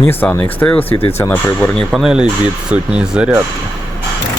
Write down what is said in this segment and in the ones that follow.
Nissan X-Trail світиться на приборній панелі відсутність зарядки.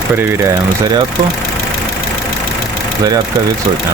Перевіряємо зарядку. Зарядка відсутня.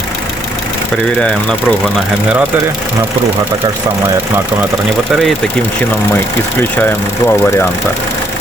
Перевіряємо напругу на генераторі. Напруга така ж сама, як на акумуляторній батареї. Таким чином ми ісключаємо два варіанти.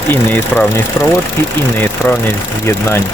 І неісправність проводки, і неісправність з'єднань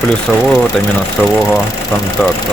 плюсового та мінусового контакту.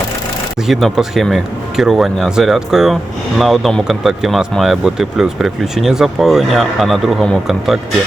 Згідно по схемі керування зарядкою, на одному контакті у нас має бути плюс при включенні запалення, а на другому контакті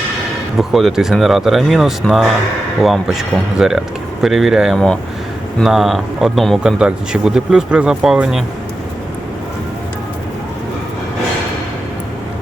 виходити з генератора мінус на лампочку зарядки. Перевіряємо на одному контакті, чи буде плюс при запаленні.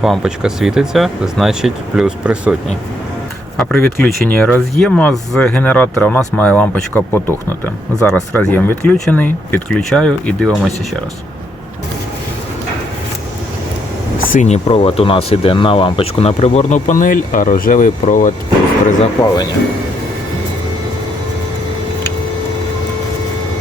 Лампочка світиться, значить плюс присутній. А при відключенні роз'єма з генератора у нас має лампочка потухнути. Зараз роз'єм відключений, підключаю і дивимося ще раз. Синій провод у нас йде на лампочку на приборну панель, а рожевий провод при запаленні.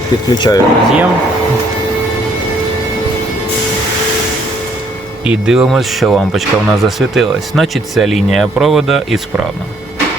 Підключаю роз'єм. І дивимося, що лампочка у нас засвітилась. Значить, ця лінія провода ісправна.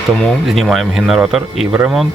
Тому знімаємо генератор і в ремонт.